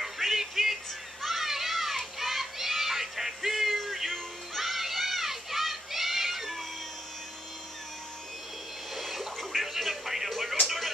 ready, kids? Aye, aye, Captain! I can hear you. Aye, aye, Captain!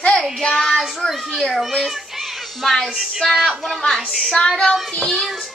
Hey guys, we're here with my side, one of my side LPs,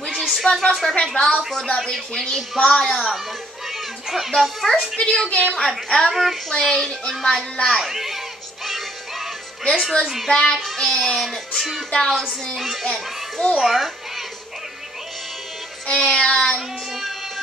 which is SpongeBob SquarePants Battle for the Bikini Bottom. The first video game I've ever played in my life. This was back in 2004, and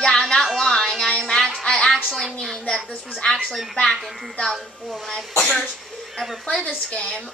yeah, I'm not lying. I am act- I actually mean that this was actually back in 2004 when I first ever played this game.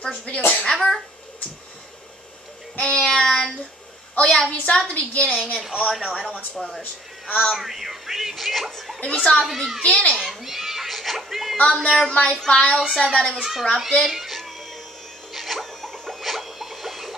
First video game ever. And oh yeah, if you saw at the beginning, and oh no, I don't want spoilers. Um, if you saw at the beginning, um, there my file said that it was corrupted.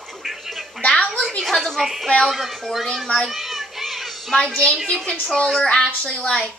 Who lives in a pineapple That was because of a failed recording. My my GameCube controller actually like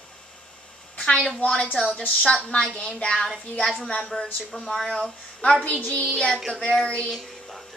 kind of wanted to just shut my game down. If you guys remember Super Mario RPG at the very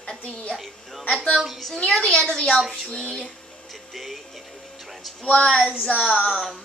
at the at the near the end of the LP was um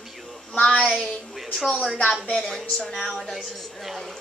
my controller got bitten, so now it doesn't really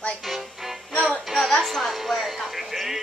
like me. No, no, that's not where it got bitten.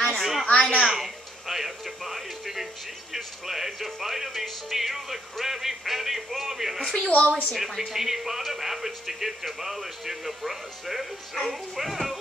I know, I know. I have devised an ingenious plan to finally steal the Krabby Patty formula. That's what you always say, And Plankton. Bikini Bottom happens to get demolished in the process. oh well.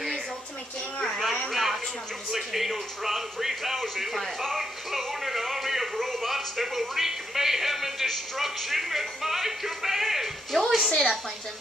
He's Ultimate Gamer, and I am not new from this team. Duplicatotron 3000, Quiet. I'll clone an army of robots that will wreak mayhem and destruction at my command. You always say that, Plankton.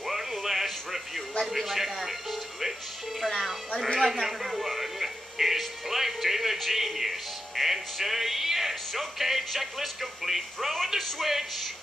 One last review Let of it the be like that. checklist. Let's see. For now. Let it be like that for number now. one is Plankton a genius? Answer yes. Okay, checklist complete. Throw in the switch.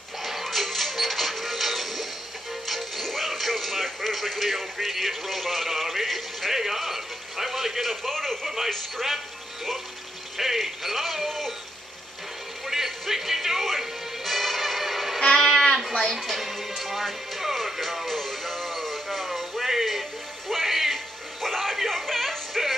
Welcome, my perfectly obedient robot army. Hang on. I want to get a photo for my scrap. Whoop. Hey, hello? What do you think you're doing? Ah, Plankton, retard. No, no, no. Wait, wait. But I'm your master.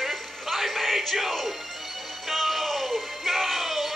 I made you. No, no.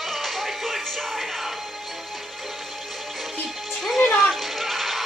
Oh, my good China. He turned it on.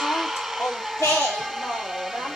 Don't obey mode.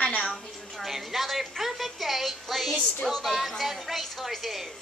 I know, he's retarded. Another perfect day playing He's stupid, robots and huh? racehorses.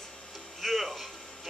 Yeah,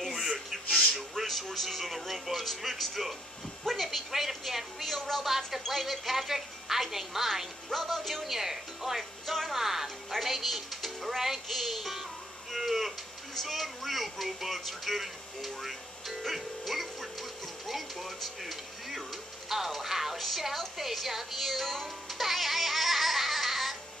I keep getting the racehorses and the robots mixed up. Wouldn't it be great if we had real robots to play with, Patrick? I think mine, Robo Jr., or Zorlon, or maybe Frankie. Yeah, these unreal robots are getting boring. Hey, what if we put the robots in here? Oh, how shellfish of you.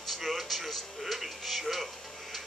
It's not just any shell.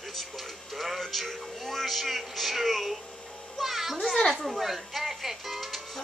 It's my magic wishing shell. Wow, When does that ever work? Patrick.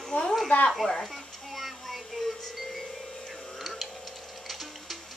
When will that work? The toy.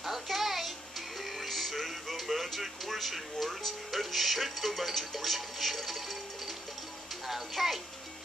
Okay. We say the magic wishing words and shake the magic wishing shell. Okay.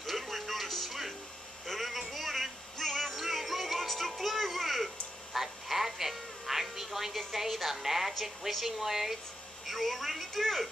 Then we go to sleep. And in the morning, we'll have real robots to play with. But Patrick, aren't we going to say the magic wishing words? You already did.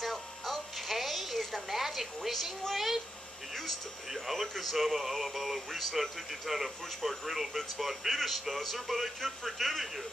So, okay is the magic wishing word? It used to be Alakazama Alabala Wisna Tikitana Fushbar Griddle Bitzbon Vitaschnauzer, but I kept forgetting it.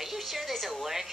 Are you sure this'll work?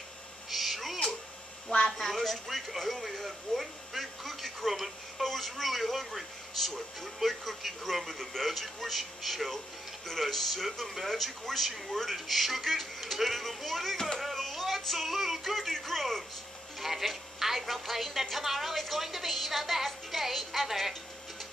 Sure. Wow, Last week I only had one big cookie crumb and I was really hungry. So I put my cookie crumb in the magic wishing shell. Then I said the magic wishing word and shook it. And in the morning I had lots of little cookie crumbs. Patrick, I proclaim that tomorrow is going to be the best day ever.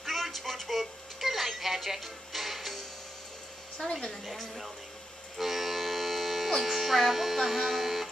Good night, SpongeBob. Good night, Patrick. It's not even the name. Holy crap, what the hell?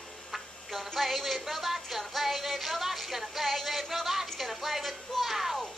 Gonna play with robots, gonna play with robots, gonna play with robots, gonna play with. Wow!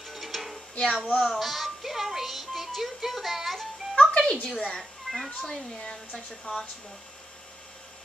Yeah, whoa. Uh, Gary, did you do that? How could he do that? Actually, yeah, that's actually possible.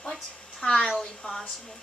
What? It's highly possible.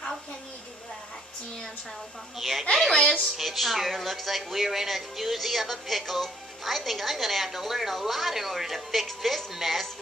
How can you do that? Yeah, it's highly possible. Yeah, Anyways. It oh, sure looks like we're in a doozy of a pickle. I think I'm gonna have to learn a lot in order to fix this mess.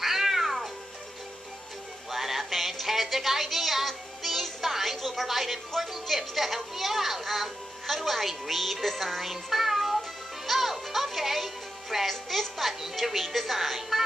Ow! What What a fantastic idea! These signs will provide important tips to help me out. Um, how do I read the signs? Oh, okay. Press this button to read the sign.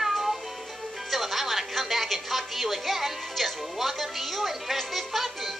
Back and talk to you again, just walk up to you and press this button.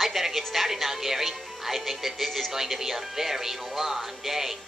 I'd better get started now, Gary. I think that this is going to be a very long day.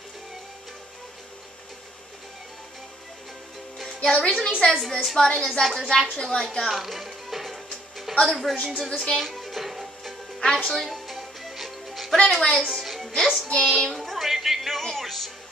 Yeah, the reason he says this button is that there's actually like um other versions of this game. Actually. But anyways, this game!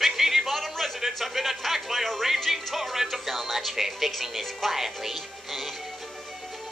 Bikini Bottom residents have been attacked by a raging torrent of... So much for fixing this quietly. Eh,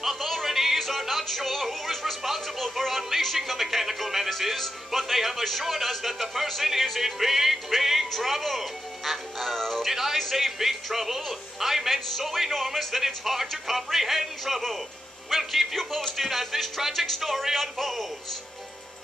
Authorities are not sure who is responsible for unleashing the mechanical menaces, but they have assured us that the person is in big, big trouble. Uh-oh. Did I say big trouble? I meant so enormous that it's hard to comprehend trouble. We'll keep you posted as this tragic story unfolds.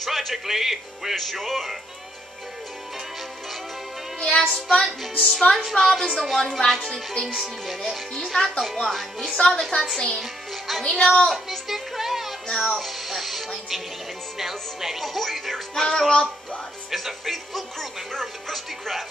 Tragically, we're sure. Yeah, Spon- SpongeBob is the one who actually thinks he did it. He's not the one. We saw the cutscene. and We know. Mr. Krabs! No, that plane's Didn't even smell sweaty. Ahoy there, No, they're all bots. As a faithful crew member of the Krusty Krab,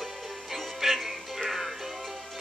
you've been er,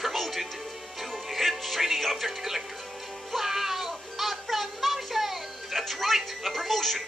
promoted to head shiny object collector. Wow! A promotion! That's right, a promotion.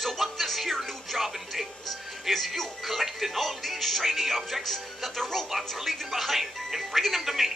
So what this here new job entails is you collecting all these shiny objects that the robots are leaving behind and bringing them to me.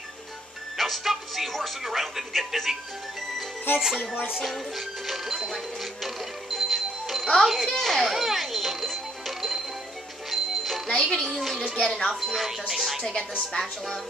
Now stop seahorsing around and get busy. Head seahorsing. Okay. Now you can easily just get enough here just to get the spatula.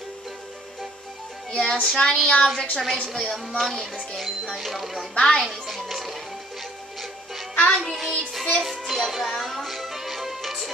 Yeah, shiny objects are basically the money in this game, even though you don't really buy anything in this game. And you need 50 of them to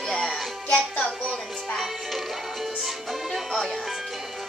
Yeah. get the golden spatula. This, what did I do? Oh yeah, that's a camera.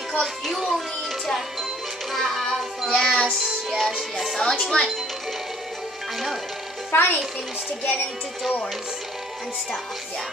Because you will need to have uh, Yes, yes, yes. I'll explain. I know. shiny things to get into doors and stuff. Yeah.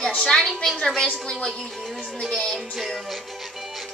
Yeah, shiny things are basically what you use in the game to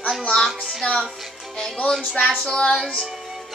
unlock stuff. And golden spatulas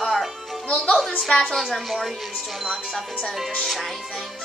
are well, golden spatulas are more used to unlock stuff instead of just shiny things.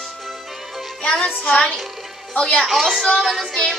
Yeah, that's. Shiny. Oh yeah. Also in this game,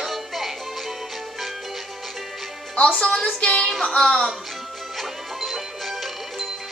also in this game, um,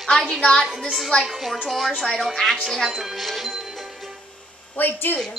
I do not. This is like Hortor, so I don't actually have to read. Wait, dude.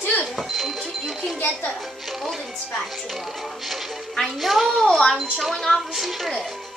Dude, you can, you can get the golden spatula. I know. I'm showing off a secret.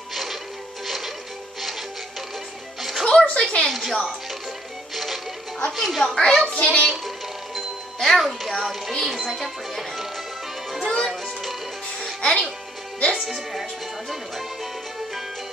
Course I can jump. I can jump. Are you kidding? There we go. Jeez, I kept forgetting. Dude. Anyway, this is a pair of SpongeBob's underwear.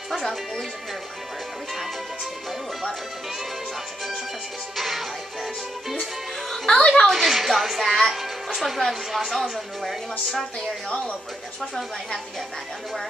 SpongeBob lose a pair of underwear every time he gets hit by a robot or touches dangerous objects or surfaces. I like this. I like how it just does that. SpongeBob has lost all his underwear, he must start the area all over again. SpongeBob might have to get back underwear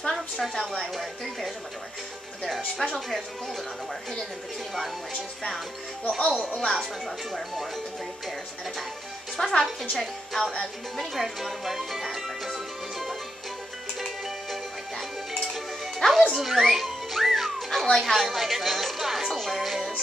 SpongeBob starts out by wearing three pairs of underwear, but there are special pairs of golden underwear hidden in Bikini Bottom, which is found will all allow SpongeBob to wear more than three pairs at a time. SpongeBob can check out as many pairs of underwear as he has by pressing the Z button. Like that. That was really. I like how it does that. That's hilarious.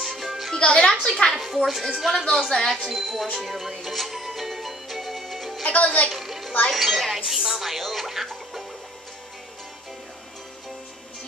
He goes, It actually kind of forces. It's one of those that actually force you to read. it goes like, like Where I keep this. all my old...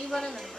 Z button number.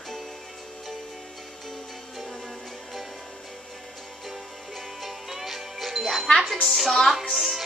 Yeah, Patrick's socks.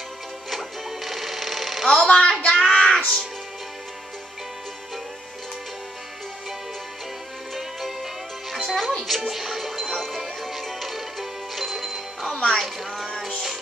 Oh my gosh! Actually, how do I use that? Oh my gosh.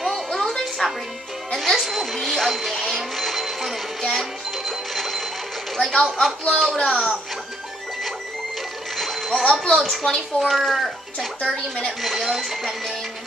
Well, well, they stop reading. And this will be a game for the weekend. Like I'll upload um I'll upload 24 to 30 minute videos depending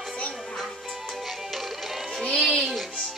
Stop saying that. Jeez.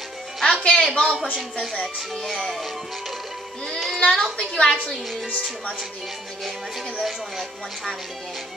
Okay, ball pushing physics. Yay. Mm, I don't think you actually use too much of these in the game. I think there's only like one time in the game.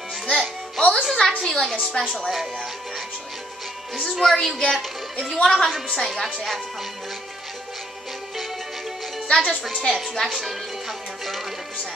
Which is it. Well, this is actually like a special area, actually. This is where you get, if you want 100%, you actually have to come here. It's not just for tips, you actually need to come here for 100%.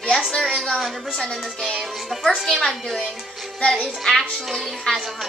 Yes, there is 100% in this game. This is the first game I'm doing that is actually has 100%.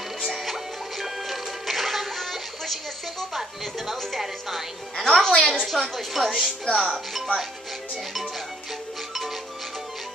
Come on, pushing a simple button is the most satisfying. And normally I just Push, push, push, push the button to,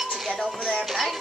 to get over there, but I'm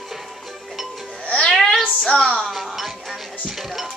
gonna do this. Oh, uh, I'm, I'm gonna screw it up.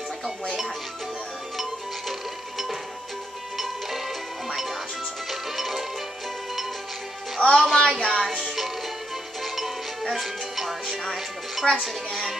It's like a way how you do that. Oh my gosh, so Oh my gosh. Too. Now I have to go press it again.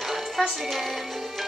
Now let's press it again.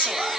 Spatula.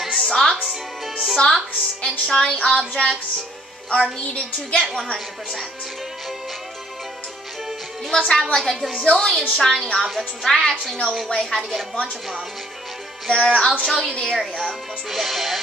And socks, socks, and shiny objects are needed to get 100%. You must have like a gazillion shiny objects, which I actually know a way how to get a bunch of them. There, I'll show you the area once we get there.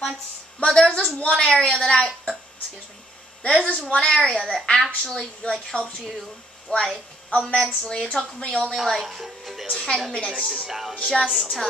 Once But there's this one area that I, excuse me, there's this one area that actually like helps you like immensely. It took me only like 10 minutes just to.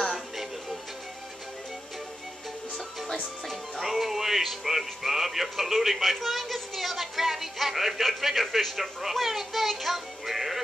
This place looks like a Go away, SpongeBob. You're polluting my. Trying to steal the Krabby Patty. I've got bigger fish to fry. Where did they come? Where?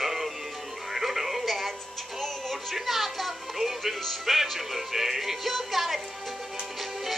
Um, I don't know. That's Oh, won't you? not the. Golden spatulas, eh? You've got it.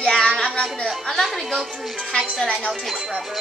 Yeah, and I'm not gonna, I'm not gonna go through text that I know takes forever.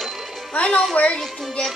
I know where you can get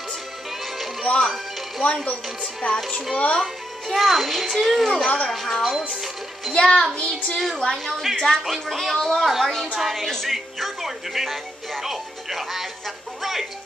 one one golden spatula Yeah, me in too. another house. Yeah, me too. I know exactly where they all are. Why are you talking? You me? see, you're going to need. Uh, Oh, yeah. uh, Right.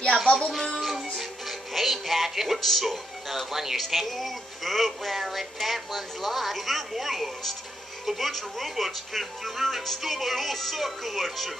Yeah, bubble moves. Hey, Patrick. What song? The one you're standing. Oh, that. Well, if that one's lost. Well, they're more lost. A bunch of robots came through here and stole my whole sock collection.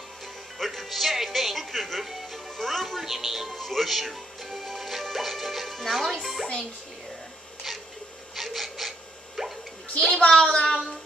I could. Sure thing. Okay then. For every. You mean? Bless you. Now let me think here. Bikini bottom. Um,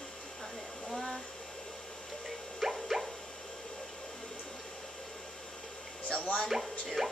so one, two,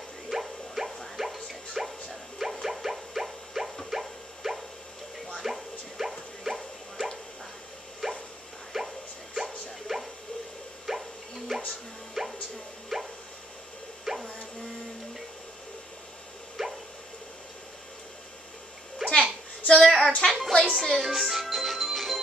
are 10 places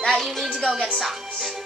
that you need to go get socks.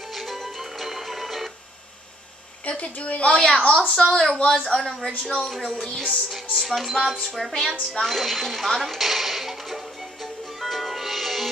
You could do it. Oh yeah, also there was an original released SpongeBob SquarePants bound from Bikini Bottom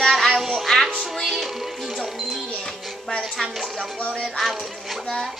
that I will actually be deleting by the time this is uploaded. I will delete that.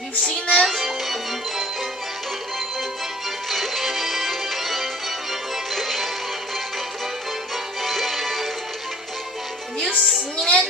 You've seen this?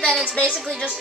Then it's basically just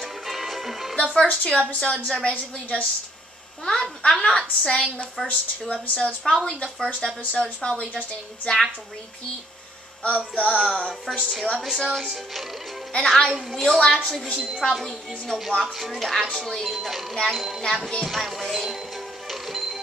the first two episodes are basically just Well, not, I'm not saying the first two episodes. Probably the first episode is probably just an exact repeat of the first two episodes. And I will actually be probably using a walkthrough to actually na- navigate my way.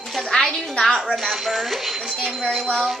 Because I do not remember this game very well.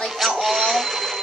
Like, at all.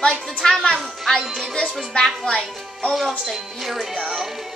Like, the time I, I did this was back, like, almost a year ago.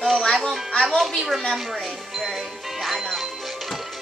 So I won't I won't be remembering very yeah I know.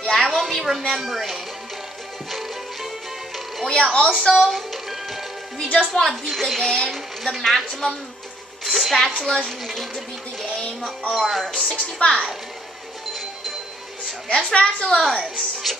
Yeah, I won't be remembering. Oh yeah, also if you just want to beat the game, the maximum spatulas you need to beat the game are 65. So get spatulas!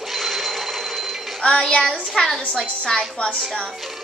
Uh yeah, this is kind of just like side quest stuff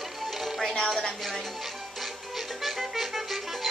right now that I'm doing.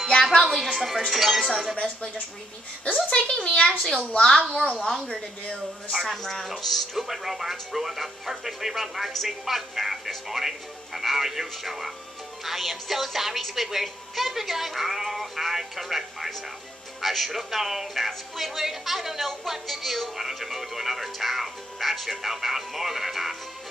Yeah, probably just the first two episodes are basically just repeat. This is taking me actually a lot more longer to do this time around. Those stupid robots ruined a perfectly relaxing mud bath this morning, and now you show up. I am so sorry, Squidward. Peppergun! Now I correct myself. I should have known that. Squidward, I don't know what to do. Why don't you move to another town? That should help out more than enough.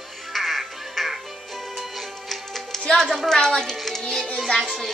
See how jump around like an idiot is actually.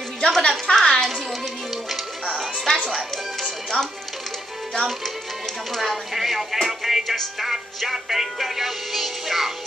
If you jump enough times, he will give you uh, spatula. So jump, jump, and then jump around like Okay, okay, okay, just stop jumping, will you? Don't.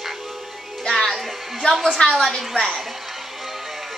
Yeah, jump was highlighted red.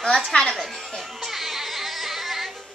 So that's kind of a hint.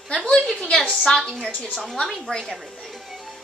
And I believe you can get a sock in here too, so let me break everything.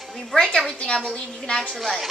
If you break everything, I believe you can actually like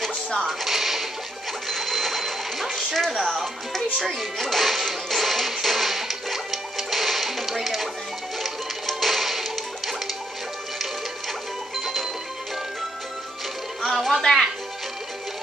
get a sock. I'm sure though. I'm pretty sure you do actually. So try. I'm gonna break everything. Oh, I want that.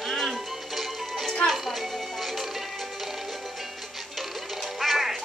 Mm. It's kind of fun to do that. Hey!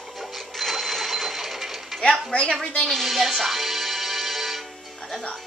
Yep, break everything and you get a sock. Oh, that's odd.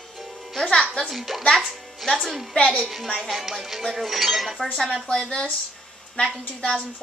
There's that. That's that's that's embedded in my head, like literally. The first time I played this, back in 2004,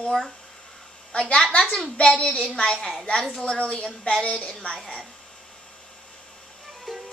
like that. That's embedded in my head. That is literally embedded in my head.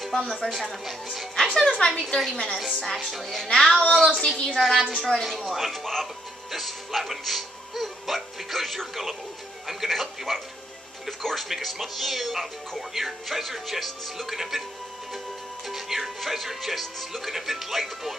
From the first time I played this. Actually, this might be 30 minutes, actually. And now all those tikis are not destroyed anymore. SpongeBob, this flappens. But because you're gullible, I'm gonna help you out. And of course, make a smile. You. Of course, your treasure chest's looking a bit. Your treasure chest's looking a bit light, boy.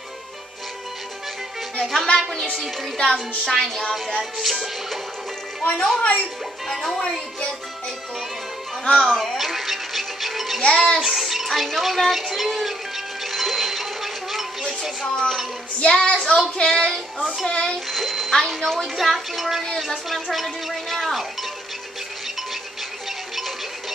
Yeah, come back when you see 3,000 shiny objects. Oh, I know how you. I know where you get a golden oh. underwear. Oh. Yes, I know that too. Which is on. Yes, okay, okay. I know exactly where it is. That's what I'm trying to do right now.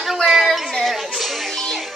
One of the golden underwears. There is three.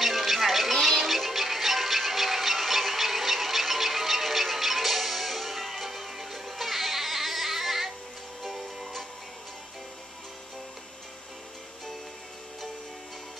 And the entire game.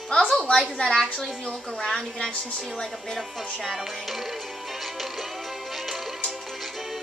What I also like is that actually, if you look around, you can actually see like a bit of foreshadowing.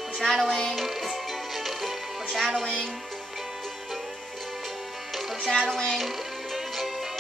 Foreshadowing. Foreshadowing. Foreshadowing.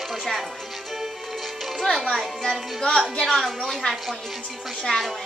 Foreshadowing. That's what I like, is that if you go get on a really high point, you can see foreshadowing.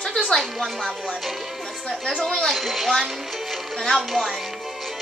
So just like one level, I believe. There's only like one, but not one,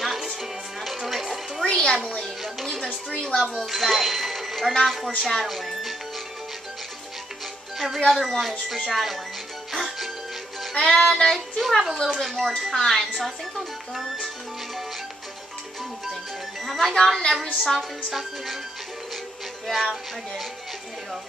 not two, not three. Uh, three, I believe. I believe there's three levels that are not foreshadowing. Every other one is foreshadowing. And I do have a little bit more time, so I think I'll go to. Have I gotten every sock and stuff here? Yeah, I did. Here you go.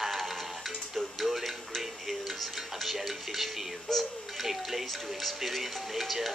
Ah, the rolling green hills of Jellyfish Fields. A place to experience nature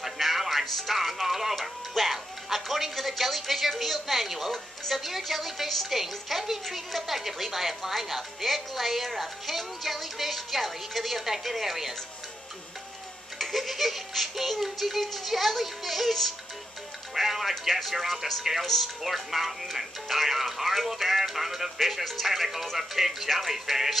the vicious tentacles of King Jellyfish.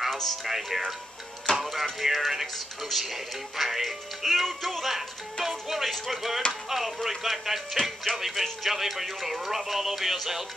I'll stay here, balled up here in excruciating pain. You do that! Don't worry, Squidward. I'll bring back that King Jellyfish jelly for you to rub all over yourself.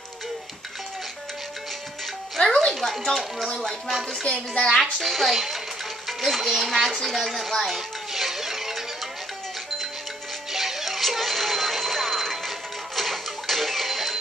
What I really don't really like about this game is that actually, like, this game actually doesn't like.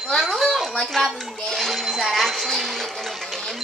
What I really don't like about this game is that actually in the game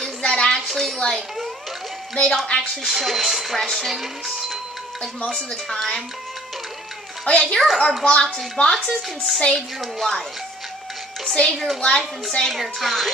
is that actually like they don't actually show expressions like most of the time. Oh yeah, here are boxes. Boxes can save your life. Save your life and save your time.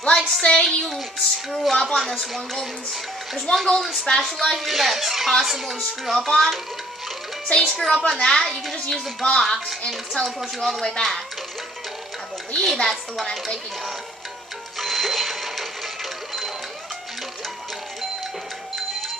Like say you screw up on this one golden there's one golden spatula here that's possible to screw up on. Say you screw up on that, you can just use the box and teleport you all the way back. I believe that's the one I'm thinking of.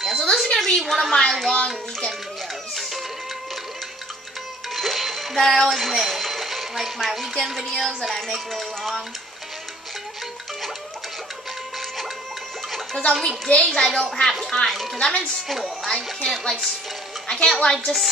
Yeah, so this is gonna be one of my long weekend videos that I always make. Like my weekend videos that I make really long. Because on weekdays I don't have time because I'm in school. I can't like I can't like just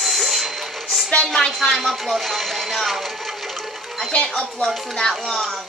spend my time uploading all day. No, I can't upload for that long.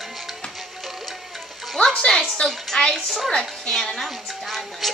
Well, actually, I still I sort of can, and I almost died there.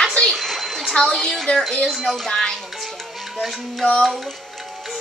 Actually, to tell you, there is no dying in this game. There's no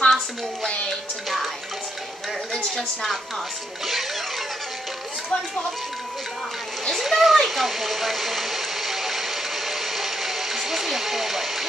possible way to die in this game. There, it's just not possible. SpongeBob can never die. Isn't there like a hole right there? There's supposed to be a hole right Yeah.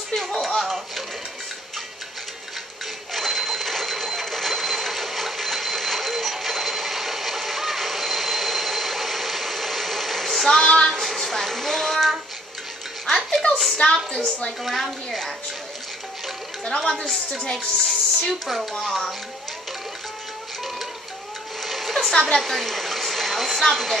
It at 30 minutes. Yeah, let's stop it there.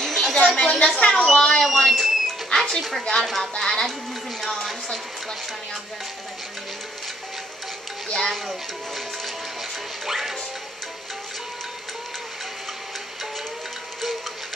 You need that like many. That's kind of why I wanted to. I actually forgot about that. I didn't even know. I just like to collect shiny objects because I greedy. Yeah, I'm really greedy in this game. I like shiny objects.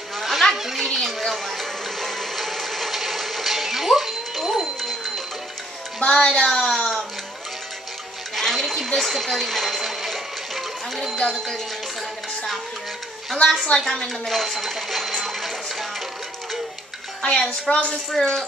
No, I'm not greedy in real life. But um, yeah, I'm gonna keep this to 30 minutes. I'm gonna, I'm gonna go to 30 minutes, then I'm gonna stop here. Unless like I'm in the middle of something, I'm gonna stop. Oh yeah, this frozen fruit.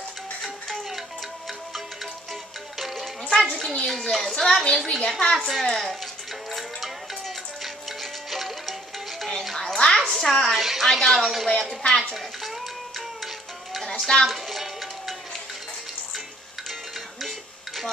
Fact, you can use it, so that means we get Patrick. And my last time, I got all the way up to Patrick. Then I stopped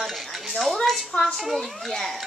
button, I know that's possible to get.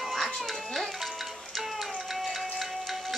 Oh, actually, is it?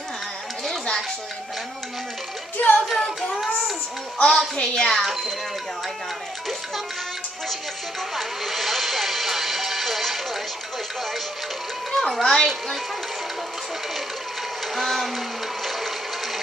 Yeah, it is actually, but I don't remember. Go, go, Oh, okay, yeah, okay, there we go, I got it. Sometimes pushing a simple button is the most satisfying. Push, push, push, push. Yeah, right. Like, kind of simple, it's okay. Um,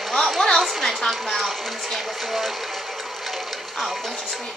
what, what else can I talk about in this game before? Oh, bunch of sweet.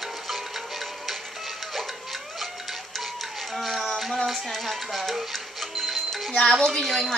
Um, what else can I talk about? Yeah, I will be doing 100%.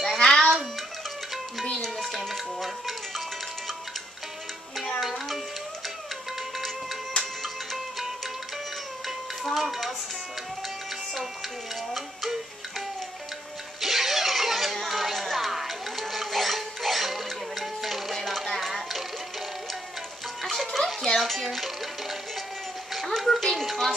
I have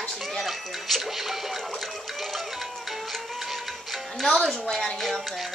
actually get up here. I know there's a way how to get up there.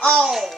Oh,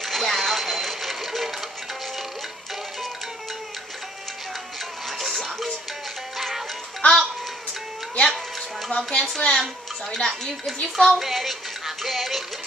SpongeBob can't swim, so he not, you if you fall. I'm. I'm.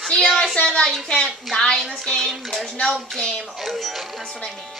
See how I said that you can't die in this game? There's no game over. That's what I mean.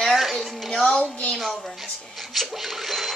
There is no game over in this game.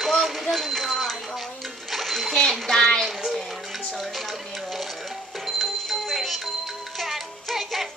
Well, he doesn't die. Going. You can't die in this game, so there's no game over. Ready. Cat, take it.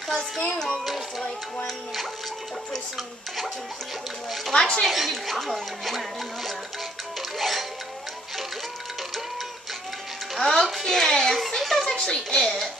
Because game over is like when the person completely like. Well, actually, I can do combos in here. I didn't know that. Okay, I think that's actually it.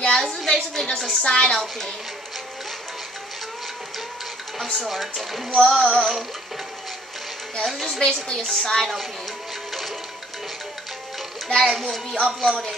Yeah, this is basically just a side LP. Of sorts. Whoa. Yeah, this is just basically a side LP. That will be uploaded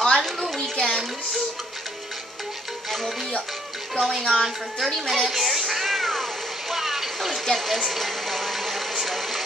on the weekends. And will be going on for 30 minutes. Just get this and then go on the episode.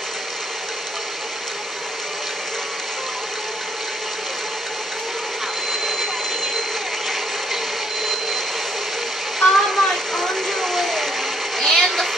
Oh my underwear. And the fourth spatula. Okay. Wait a minute. I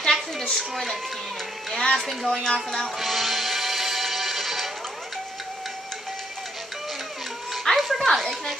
can actually destroy that cannon. Yeah, it's been going on for that long.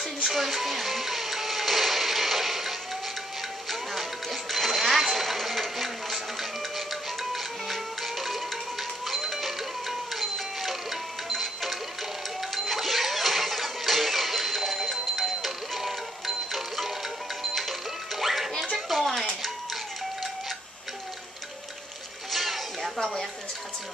Actually destroy this cannon.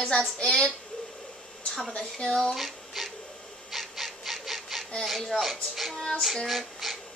Anyways, that's it. Top of the hill. And these are all the tasks. There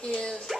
is?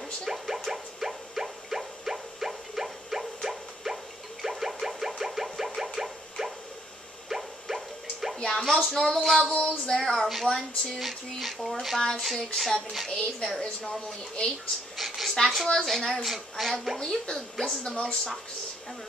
Yeah, most normal levels there are one, two, three, four, five, six, seven, eight. There is normally eight spatulas, and there's and I believe that this is the most socks ever.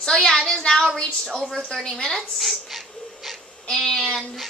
So yeah, it is now reached over 30 minutes, and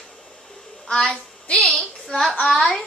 I think that I,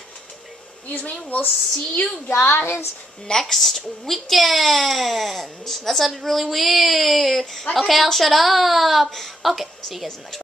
excuse me, will see you guys next weekend. That sounded really weird. Okay, I'll shut up. Okay, see you guys in the next one.